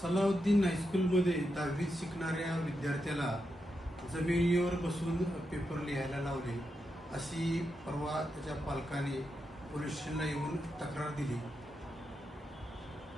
सलाउद्दीन हायस्कूलमध्ये दहावीत शिकणाऱ्या विद्यार्थ्याला जमिनीवर बसून पेपर लिहायला लावले. अशी परवा त्याच्या पालकाने पोलीस स्टेशनला येऊन तक्रार दिली.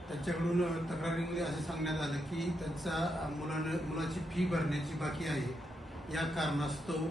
त्यांच्याकडून तक्रारीमध्ये असे सांगण्यात आलं की त्यांचा मुलानं मुलाची फी भरण्याची बाकी आहे. या कारणास्तव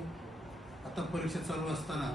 आता परीक्षा चालू असताना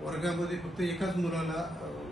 वर्गामध्ये फक्त एकाच मुलाला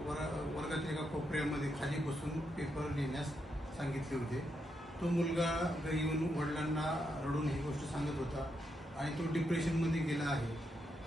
वर वर्गाच्या एका कोपऱ्यामध्ये खाली बसून पेपर लिहिण्यास सांगितले होते. तो मुलगा घरी येऊन वडिलांना रडून ही गोष्ट सांगत होता आणि तो डिप्रेशनमध्ये गेला आहे.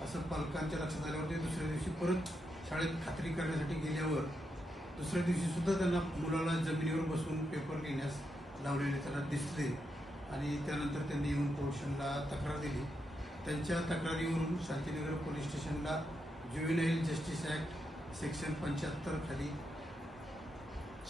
असं पालकांच्या लक्षात आल्यावर ते दुसऱ्या दिवशी परत शाळेत खात्री करण्यासाठी गेल्यावर दुसऱ्या दिवशी सुद्धा त्यांना मुलाला जमिनीवर बसून पेपर लिहिण्यास लावलेले त्यांना दिसले आणि त्यानंतर त्यांनी येऊन पोलिशनला तक्रार दिली. त्यांच्या तक्रारीवरून शांतीनगर पोलीस स्टेशनला ज्युएनाईल जस्टिस ॲक्ट सेक्शन पंच्याहत्तर खाली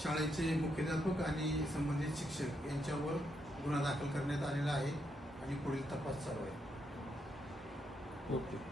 शाळेचे मुख्याध्यापक आणि संबंधित शिक्षक यांच्यावर गुन्हा दाखल करण्यात आलेला आहे आणि पुढील तपास चालू आहे. ओके.